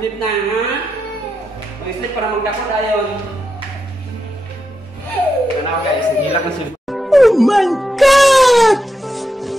slip nah Mang slip pernah mengkaku Kenapa guys, gila kan slip Oh my god!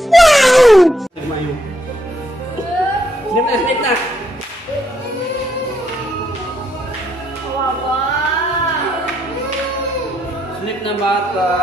Wow! Slip mayu Slip nah, slip nah Slip na bata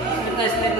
Slip na, slip na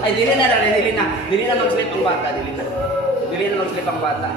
Ay, dili na, dali, dili na. Dili na mag-sleep ang bata, dili na. Dili na mag-sleep ang bata.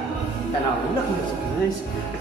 Tanaw, wala ko na sa guys.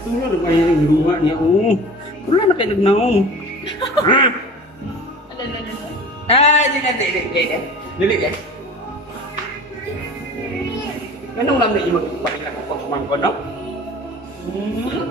Wala na kayo yung luha niya, oh. Wala na kayo nagnaong. Ha? Ano, ano, ano? Ay, dili na, dili, dili. Dili, dili. Ganun lang na yung magpapakita ko pag kumain ko, no? Hmm.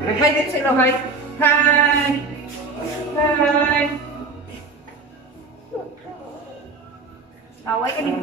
Hi, dito sila. Hi. Hi. Away ka din.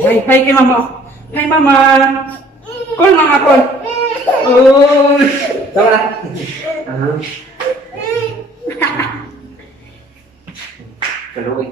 Hi, hi kay mama. Hi, mama. Call, mama, call. Uy. Tama na. Ah. Kaluoy.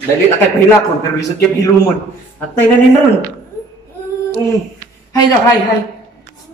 Dali na kay pahilakon, pero lisod kay hilumon. Atay na rin ron. Mm. Hi daw, hi, hi.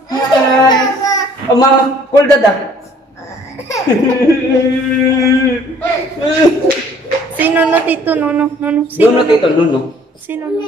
Hi. Oh, mama, call dada. Sino no tito nuno nuno? Sino Nuno tito, nuno. Sino no?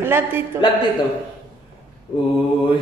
Wala tito. Love dito. Uy.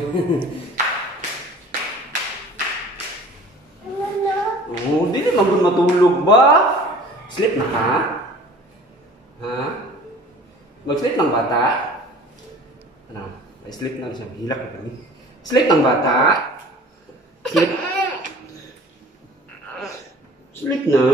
Oh, di naman po matulog ba? Sleep na ka? Ha? Mag-sleep ng bata? Ano? Ay, sleep na siya. Hilak na kami. Sleep ng bata? Sleep? Sleep na?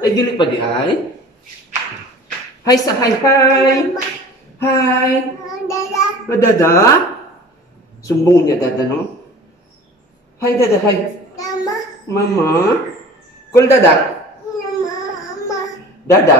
Ay, dili pa di ay? Hi sa hi, hi! Hi! Madada? Sumbong niya dada, no? Hi, dada, hi. Mama? Call dada. Dada.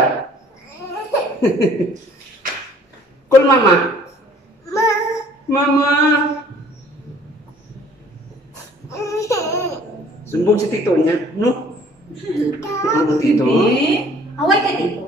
Call mama. Mama. Sumbong si tito niya, no? Sumbong tito. Away ka dito.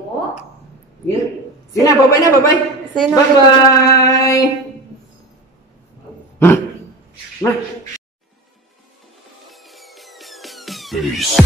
Yeah. Sige na, bye-bye na, bye-bye. Bye-bye. Ma. Peace.